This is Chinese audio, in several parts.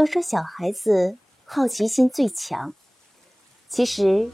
都说小孩子好奇心最强，其实，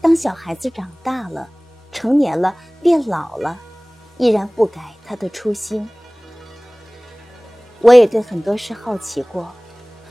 当小孩子长大了、成年了、变老了，依然不改他的初心。我也对很多事好奇过，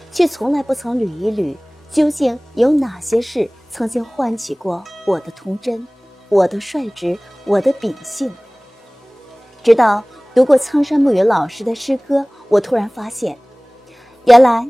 却从来不曾捋一捋，究竟有哪些事曾经唤起过我的童真、我的率直、我的秉性。直到读过苍山暮云老师的诗歌，我突然发现，原来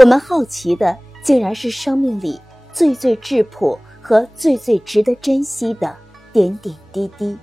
我们好奇的竟然是生命里最最质朴和最最值得珍惜的点点滴滴。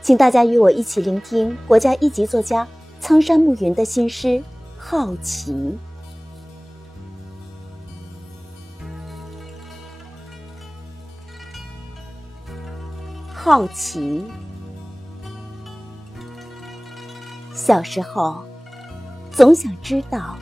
请大家与我一起聆听国家一级作家苍山暮云的新诗《好奇》。好奇，小时候总想知道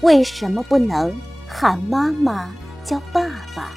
为什么不能喊妈妈叫爸爸，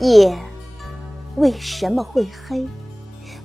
夜为什么会黑？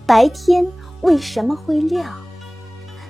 白天为什么会亮？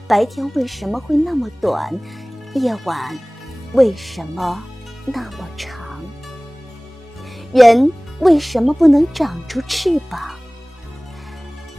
白天为什么会那么短？夜晚为什么那么长？人为什么不能长出翅膀？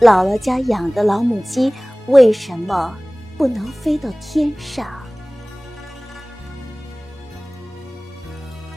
姥姥家养的老母鸡为什么不能飞到天上？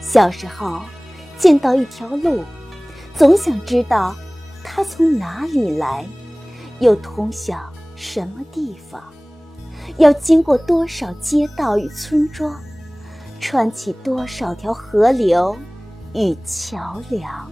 小时候见到一条路，总想知道它从哪里来。又通向什么地方？要经过多少街道与村庄，穿起多少条河流与桥梁？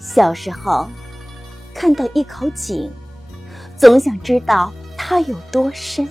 小时候看到一口井，总想知道它有多深，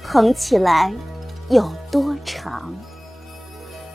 横起来有多长，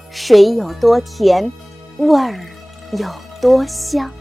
水有多甜，味儿有多香。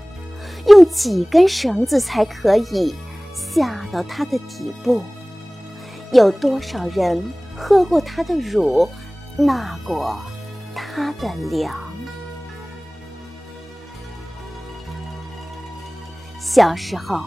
用几根绳子才可以下到它的底部？有多少人喝过它的乳，纳过它的粮？小时候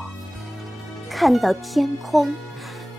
看到天空，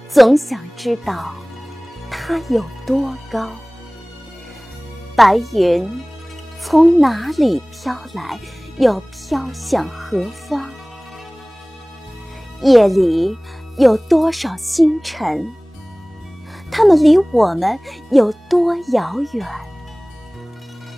总想知道它有多高。白云从哪里飘来？又飘向何方？夜里有多少星辰？它们离我们有多遥远？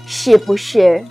是不是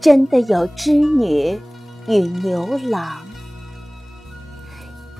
真的有织女与牛郎？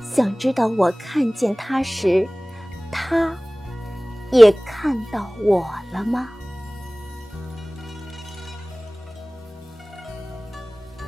想知道我看见他时，他也看到我了吗？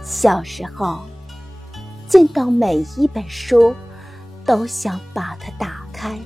小时候，见到每一本书，都想把它打开，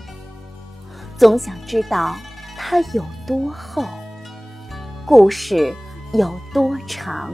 总想知道它有多厚，故事有多长，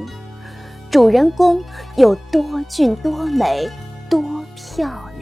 主人公有多俊多美多漂亮，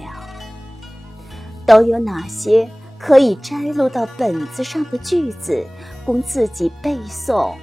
都有哪些可以摘录到本子上的句子，供自己背诵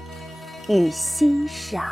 与欣赏。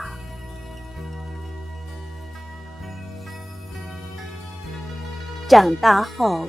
长大后，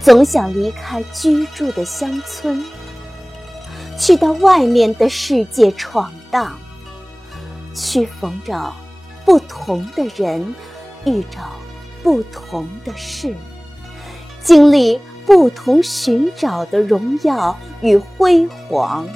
总想离开居住的乡村，去到外面的世界闯荡，去逢着不同的人，遇着不同的事，经历不同寻找的荣耀与辉煌，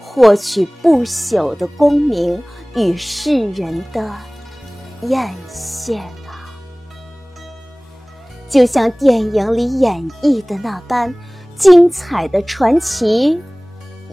获取不朽的功名与世人的艳羡啊。就像电影里演绎的那般精彩的传奇，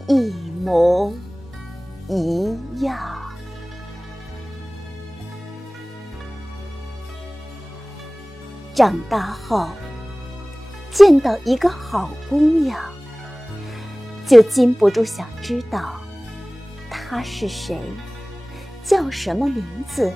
一模一样。长大后见到一个好姑娘，就禁不住想知道她是谁，叫什么名字，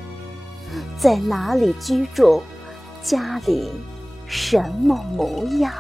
在哪里居住，家里。什么模样？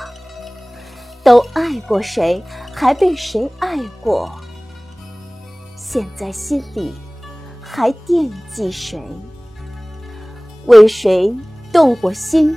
都爱过谁，还被谁爱过？现在心里还惦记谁？为谁动过心？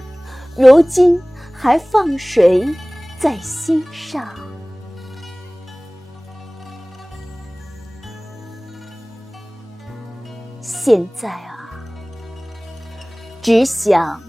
如今还放谁在心上？现在啊，只想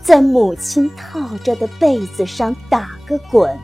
在母亲套着的被子上打个滚，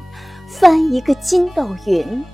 翻一个筋斗云，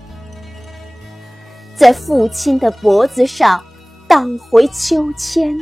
在父亲的脖子上荡回秋千，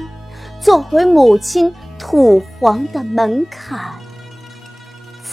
做回母亲土黄的门槛，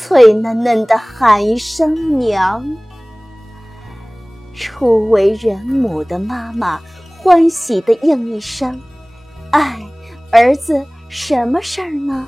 脆嫩嫩的喊一声娘。初为人母的妈妈。欢喜的应一声：“哎，儿子，什么事儿呢？”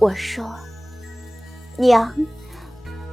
我说：“娘，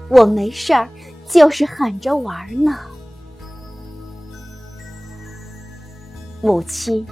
我没事儿，就是喊着玩呢。”母亲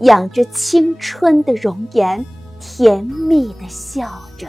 仰着青春的容颜，甜蜜的笑着，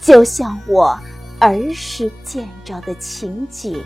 就像我儿时见着的情景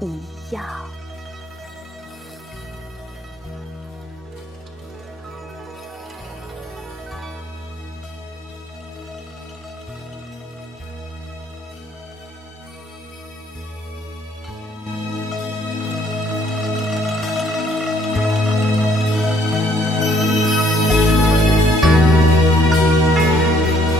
一样。